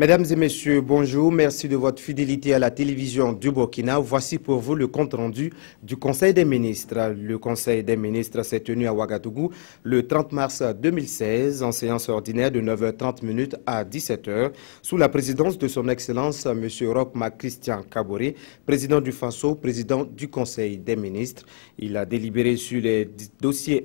Mesdames et messieurs, bonjour. Merci de votre fidélité à la télévision du Burkina. Voici pour vous le compte rendu du Conseil des ministres. Le Conseil des ministres s'est tenu à Ouagadougou le 30 mars 2016 en séance ordinaire de 9h30 à 17h sous la présidence de son Excellence M. Rochma Christian Kabore, président du FASO, président du Conseil des ministres. Il a délibéré sur les dossiers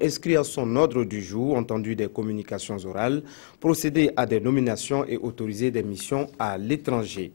inscrits à son ordre du jour, entendu des communications orales, procédé à des nominations et autorisé des missions à l'étranger.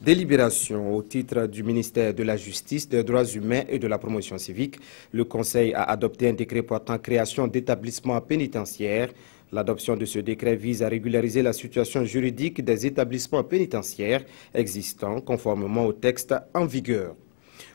Délibération au titre du ministère de la Justice, des Droits humains et de la Promotion civique. Le Conseil a adopté un décret portant création d'établissements pénitentiaires. L'adoption de ce décret vise à régulariser la situation juridique des établissements pénitentiaires existants conformément au texte en vigueur.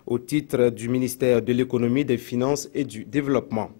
Au titre du ministère de l'Économie, des Finances et du Développement.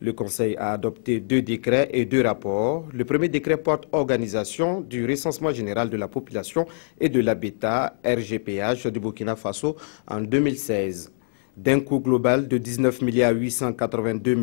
Le Conseil a adopté deux décrets et deux rapports. Le premier décret porte organisation du recensement général de la population et de l'habitat RGPH du Burkina Faso en 2016 d'un coût global de 19 882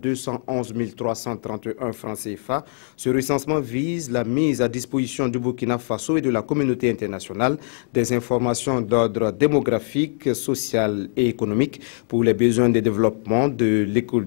211 331 francs CFA. Ce recensement vise la mise à disposition du Burkina Faso et de la communauté internationale des informations d'ordre démographique, social et économique pour les besoins de développement de l'école,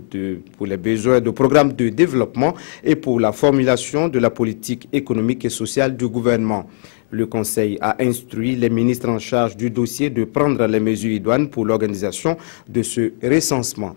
pour les besoins de programmes de développement et pour la formulation de la politique économique et sociale du gouvernement. Le Conseil a instruit les ministres en charge du dossier de prendre les mesures idoines pour l'organisation de ce recensement.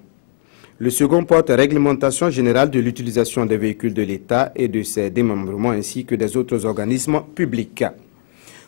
Le second porte réglementation générale de l'utilisation des véhicules de l'État et de ses démembrements ainsi que des autres organismes publics.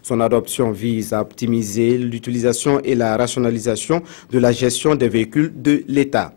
Son adoption vise à optimiser l'utilisation et la rationalisation de la gestion des véhicules de l'État.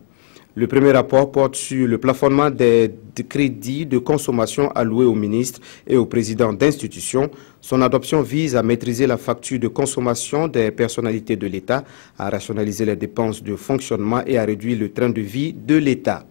Le premier rapport porte sur le plafonnement des crédits de consommation alloués au ministre et au président d'institutions. Son adoption vise à maîtriser la facture de consommation des personnalités de l'État, à rationaliser les dépenses de fonctionnement et à réduire le train de vie de l'État.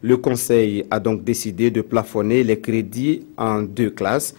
Le Conseil a donc décidé de plafonner les crédits en deux classes.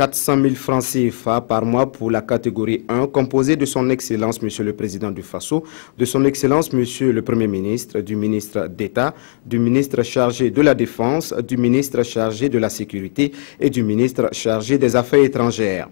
400 000 francs CFA par mois pour la catégorie 1, composée de son Excellence Monsieur le Président du FASO, de son Excellence Monsieur le Premier ministre, du ministre d'État, du ministre chargé de la Défense, du ministre chargé de la Sécurité et du ministre chargé des Affaires étrangères.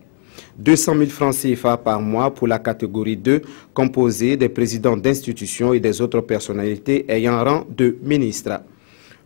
200 000 francs CFA par mois pour la catégorie 2, composée des présidents d'institutions et des autres personnalités ayant rang de ministre.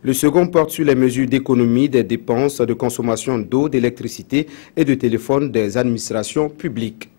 Le second porte sur les mesures d'économie des dépenses de consommation d'eau, d'électricité et de téléphone des administrations publiques.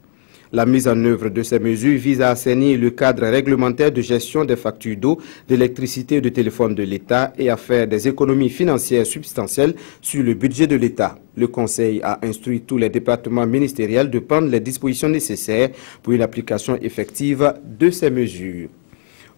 La mise en œuvre de ces mesures vise à assainir le cadre réglementaire de gestion des factures d'eau, d'électricité et de téléphone de l'État et à faire des économies financières substantielles sur le budget de l'État. Le Conseil a instruit tous les départements ministériels de prendre les dispositions nécessaires pour une application effective de ces mesures.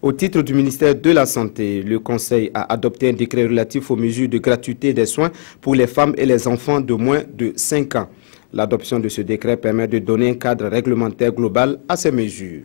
Au titre du ministère de la Santé, le Conseil a adopté un décret relatif aux mesures de gratuité des soins pour les femmes et les enfants de moins de 5 ans. L'adoption de ce décret permet de donner un cadre réglementaire global à ces mesures.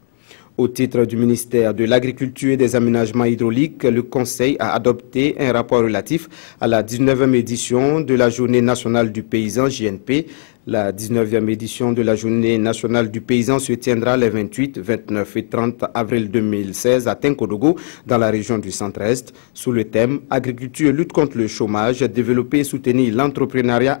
Au titre du ministère de l'Agriculture et des Aménagements hydrauliques, le Conseil a adopté un rapport relatif à la 19e édition de la Journée nationale du paysan JNP la 19e édition de la Journée nationale du paysan se tiendra les 28, 29 et 30 avril 2016 à Tenkodogo, dans la région du Centre-Est, sous le thème Agriculture lutte contre le chômage, développer et soutenir l'entrepreneuriat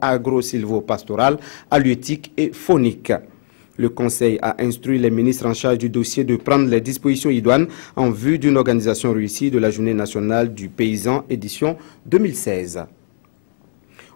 agro-silvo-pastoral, halieutique et phonique. Le Conseil a instruit les ministres en charge du dossier de prendre les dispositions idoines en vue d'une organisation réussie de la Journée nationale du paysan édition 2016.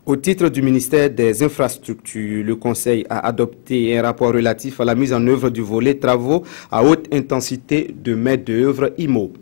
Au titre du ministère des Infrastructures, le Conseil a adopté un rapport relatif à la mise en œuvre du volet travaux à haute intensité de main-d'œuvre IMO.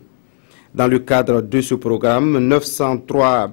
Dans le cadre de ce programme, 903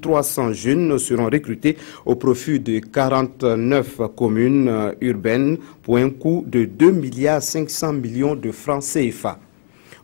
300 jeunes seront recrutés au profit de 49 communes euh, urbaines pour un coût de 2 milliards 500 millions de francs CFA.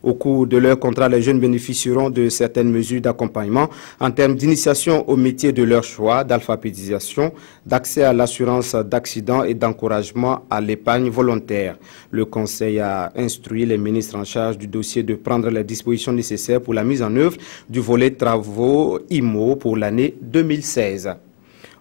Au cours de leur contrat, les jeunes bénéficieront de certaines mesures d'accompagnement en termes d'initiation au métier de leur choix, d'alphabétisation, d'accès à l'assurance d'accident et d'encouragement à l'épargne volontaire. Le Conseil a instruit les ministres en charge du dossier de prendre les dispositions nécessaires pour la mise en œuvre du volet travaux IMO pour l'année 2016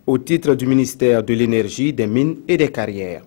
au titre du ministère de l'Énergie, des Mines et des Carrières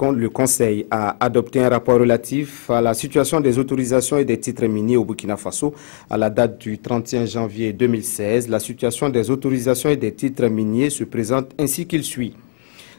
le Conseil a adopté un rapport relatif à la situation des autorisations et des titres miniers au Burkina Faso à la date du 31 janvier 2016. La situation des autorisations et des titres miniers se présente ainsi qu'il suit.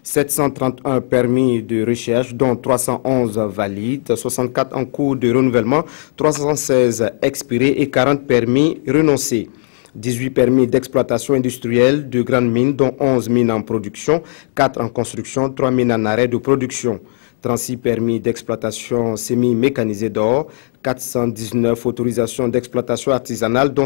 731 permis de recherche, dont 311 valides, 64 en cours de renouvellement, 316 expirés et 40 permis renoncés. 18 permis d'exploitation industrielle de grandes mines, dont 11 mines en production, 4 en construction, 3 mines en arrêt de production. 36 permis d'exploitation semi-mécanisée d'or, 419 autorisations d'exploitation artisanale, dont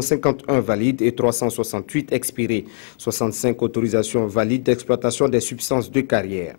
51 valides et 368 expirées, 65 autorisations valides d'exploitation des substances de carrière.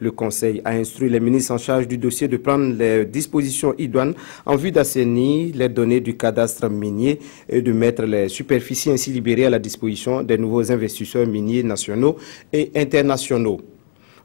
Le Conseil a instruit les ministres en charge du dossier de prendre les dispositions idoines en vue d'assainir les données du cadastre minier et de mettre les superficies ainsi libérées à la disposition des nouveaux investisseurs miniers nationaux et internationaux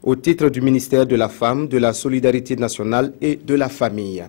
au titre du ministère de la Femme, de la Solidarité nationale et de la Famille.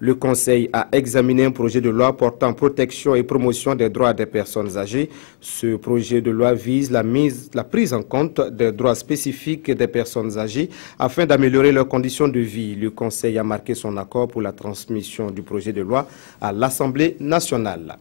Le Conseil a examiné un projet de loi portant protection et promotion des droits des personnes âgées. Ce projet de loi vise la, mise, la prise en compte des droits spécifiques des personnes âgées afin d'améliorer leurs conditions de vie. Le Conseil a marqué son accord pour la transmission du projet de loi à l'Assemblée nationale.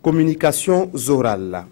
Communication orale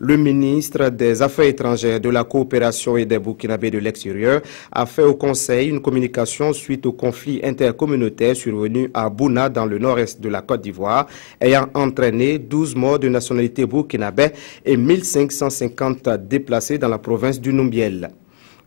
le ministre des Affaires étrangères, de la coopération et des Burkinabés de l'extérieur a fait au Conseil une communication suite au conflit intercommunautaire survenu à Bouna dans le nord-est de la Côte d'Ivoire, ayant entraîné 12 morts de nationalité burkinabé et 1550 déplacés dans la province du Numbiel.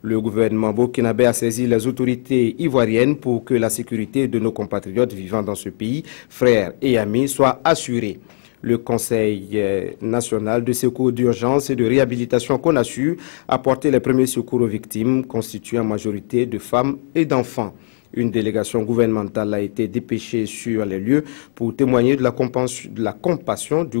Le gouvernement burkinabé a saisi les autorités ivoiriennes pour que la sécurité de nos compatriotes vivant dans ce pays, frères et amis, soit assurée le Conseil euh, national de secours d'urgence et de réhabilitation qu'on a su apporter les premiers secours aux victimes, constitués en majorité de femmes et d'enfants. Une délégation gouvernementale a été dépêchée sur les lieux pour témoigner de la, de la compassion du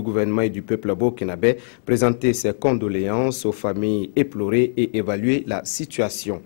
gouvernement et du peuple burkinabé, présenter ses condoléances aux familles éplorées et évaluer la situation.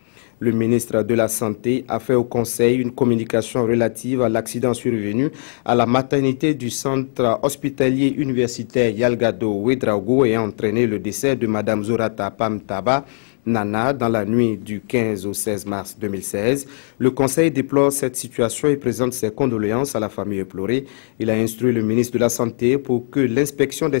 Le ministre de la Santé a fait au Conseil une communication relative à l'accident survenu à la maternité du centre hospitalier universitaire Yalgado Ouedraogo et a entraîné le décès de Mme Zorata Pamtaba, Nana dans la nuit du 15 au 16 mars 2016. Le Conseil déplore cette situation et présente ses condoléances à la famille éplorée. Il a instruit le ministre de la Santé pour que l'inspection des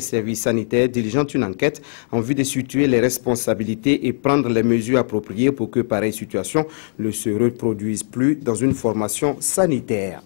services sanitaires diligente une enquête en vue de situer les responsabilités et prendre les mesures appropriées pour que pareille situation ne se reproduise plus dans une formation sanitaire.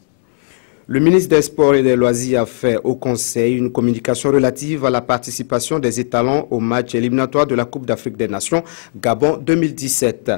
Le ministre des Sports et des Loisirs a fait au Conseil une communication relative à la participation des étalons au match éliminatoire de la Coupe d'Afrique des Nations Gabon 2017.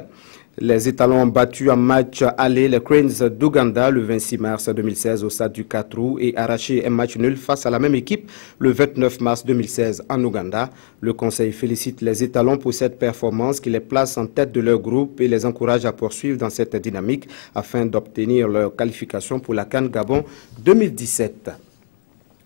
Les étalons ont battu en match aller les Cranes d'Ouganda le 26 mars 2016 au stade du 4 août et arraché un match nul face à la même équipe le 29 mars 2016 en Ouganda. Le Conseil félicite les étalons pour cette performance qui les place en tête de leur groupe et les encourage à poursuivre dans cette dynamique afin d'obtenir leur qualification pour la Cannes Gabon 2017.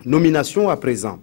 Nomination à présent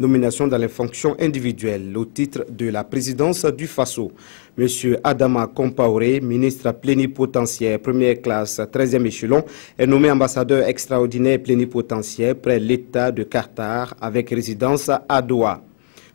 nomination dans les fonctions individuelles au titre de la présidence du FASO. Monsieur Adama Compaoré, ministre plénipotentiaire première classe 13e échelon, est nommé ambassadeur extraordinaire plénipotentiaire près l'État de Qatar avec résidence à Doha.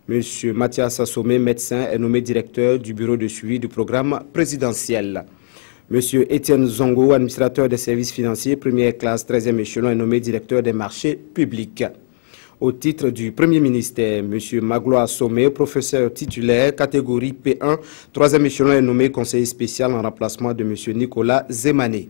Monsieur Mathias Assomé, médecin, est nommé directeur du bureau de suivi du programme présidentiel. Monsieur Étienne Zongo, administrateur des services financiers, première classe 13e échelon, est nommé directeur des marchés publics au titre du Premier ministère. M. Magloire Sommet, professeur titulaire, catégorie P1, troisième échelon est nommé conseiller spécial en remplacement de M. Nicolas Zemané.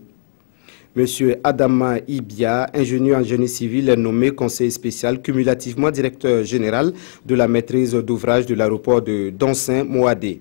M. Adama Ibia, ingénieur en génie civil, est nommé conseiller spécial, cumulativement directeur général de la maîtrise d'ouvrage de l'aéroport de Donsin-Moadé.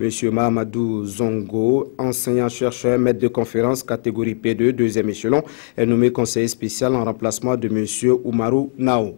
M. Mahamadou Zongo, enseignant-chercheur, maître de conférence catégorie P2, deuxième échelon, est nommé conseiller spécial en remplacement de M. Oumarou Nao.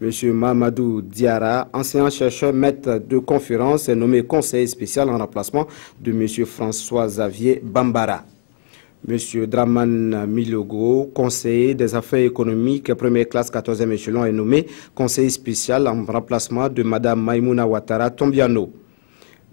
M. Mamadou Diara, enseignant-chercheur maître de conférence, est nommé conseiller spécial en remplacement de M. François-Xavier Bambara. M. Draman Milogo, conseiller des affaires économiques, première classe 14e échelon, est nommé conseiller spécial en remplacement de Mme Maimouna Ouattara Tombiano.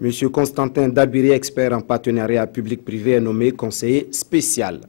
M. Constantin Dabiri, expert en partenariat public-privé, est nommé conseiller spécial.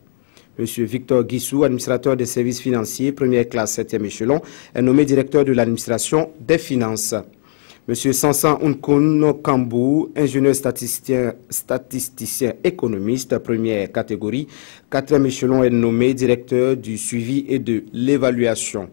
M. Victor Guissou, administrateur des services financiers, première classe 7e échelon, est nommé directeur de l'administration des finances. M. Sansan Unkun Kambou, ingénieur statisticien, économiste, première catégorie, 4e échelon, est nommé directeur du suivi et de l'évaluation.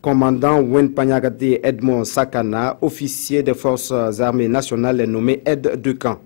Commandant Wen Panyagade Edmond Sakana, officier des forces armées nationales, est nommé aide de camp.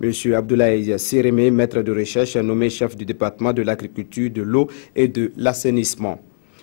M. Abdoulaye Séremé, maître de recherche, nommé chef du département de l'agriculture, de l'eau et de l'assainissement.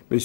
M.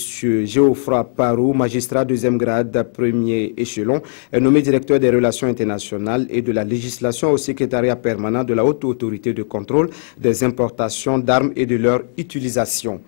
Geoffroy Parou, magistrat deuxième grade, premier échelon, est nommé directeur des relations internationales et de la législation au secrétariat permanent de la haute autorité de contrôle des importations d'armes et de leur utilisation.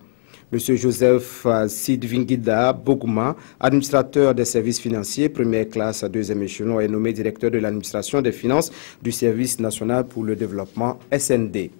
M. Joseph Sidvingida Bogouma, administrateur des services financiers, première classe, deuxième échelon, est nommé directeur de l'administration des finances du Service national pour le développement SND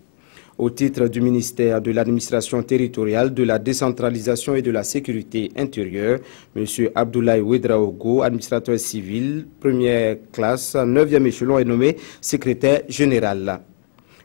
au titre du ministère de l'administration territoriale, de la décentralisation et de la sécurité intérieure. M. Abdoulaye Ouedraogo, administrateur civil, première classe, neuvième échelon, est nommé secrétaire général.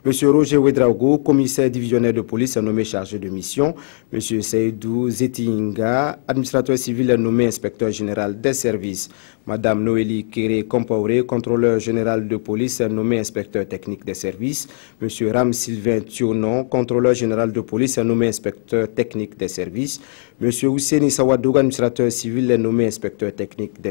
M. Roger Ouedraogo, commissaire divisionnaire de police, est nommé chargé de mission. M. Seydou Zetinga, administrateur civil, est nommé inspecteur général des services. Madame Noélie Kéré Compaoré, contrôleur général de police, nommé inspecteur technique des services. M. Ram Sylvain Thionon, contrôleur général de police, nommé inspecteur technique des services. M. Ouseni Sawadogo, administrateur civil, nommé inspecteur technique des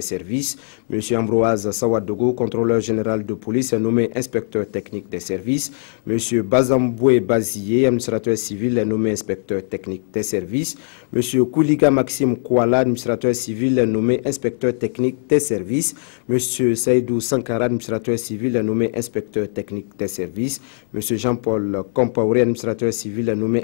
services. M. Ambroise Sawadogo, contrôleur général de police, nommé inspecteur technique des services. M. Bazamboué Bazié, administrateur civil, nommé inspecteur technique des services. M. Kouliga Maxime Kouala, administrateur civil, nommé inspecteur technique des services. M. Saïdou Sankara, administrateur civil, est nommé inspecteur technique des services. M. Jean-Paul Compaoré, administrateur civil, est nommé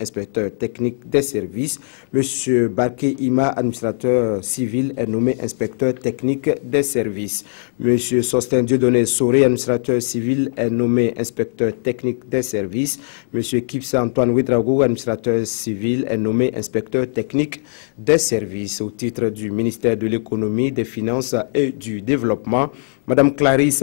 inspecteur technique des services. M. Barké Ima, administrateur civil, est nommé inspecteur technique des services. M. Sosten Dieudonné Soré, administrateur civil, est nommé inspecteur technique des services. M. Kipsa Antoine Ouidrago, administrateur civil, est nommé inspecteur technique des services au titre du ministère de l'économie, des finances et du développement. Madame Clarisse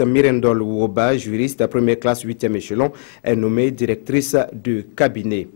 Mirendol Woba, juriste à première classe 8e échelon, est nommée directrice de cabinet.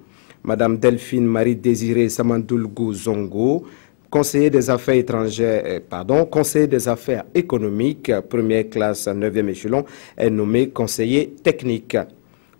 Madame Delphine Marie-Désirée Samandoulgou Zongo, conseiller des affaires étrangères, euh, pardon, conseiller des affaires économiques, première classe 9e échelon, est nommé conseiller technique.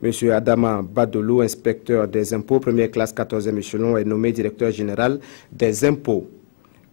Monsieur Adama Badolo, inspecteur des impôts, première classe 14e échelon, est nommé directeur général des impôts.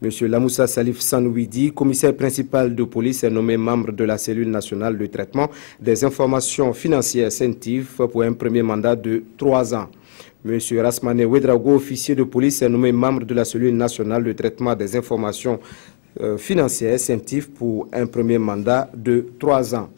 Monsieur Lamoussa Salif Sanouidi, commissaire principal de police, est nommé membre de la cellule nationale de traitement des informations financières CENTIF pour un premier mandat de trois ans. Monsieur Rasmane Ouedrago, officier de police, est nommé membre de la cellule nationale de traitement des informations euh, financières CENTIF pour un premier mandat de trois ans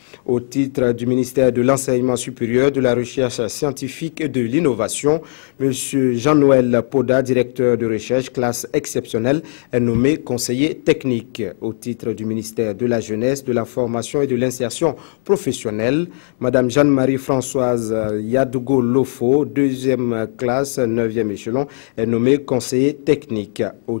au titre du ministère de l'Enseignement supérieur, de la Recherche scientifique et de l'Innovation. M. Jean-Noël Poda, directeur de recherche, classe exceptionnelle, est nommé conseiller technique au titre du ministère de la Jeunesse, de la Formation et de l'Insertion professionnelle. Mme Jeanne-Marie Françoise Yadougo Lofo, deuxième classe, neuvième échelon, est nommée conseiller technique au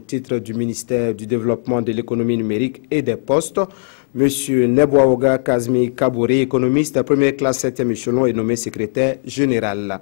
titre du ministère du Développement de l'économie numérique et des postes. Monsieur Nebouaoga Kazmi Kabouri, économiste première classe 7e échelon, est nommé secrétaire général.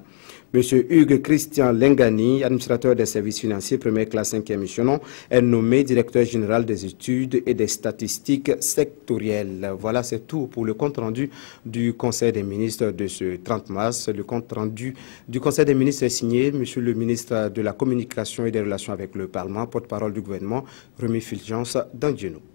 Monsieur Hugues Christian Lengani, administrateur des services financiers première classe 5e échelon, est nommé directeur général des études et des statistiques sectorielles. Voilà, c'est tout pour le compte rendu du Conseil des ministres de ce 30 mars. Le compte rendu du Conseil des ministres est signé Monsieur le ministre de la Communication et des Relations avec le Parlement, porte-parole du gouvernement, Rémi Fulgence d'Andieno.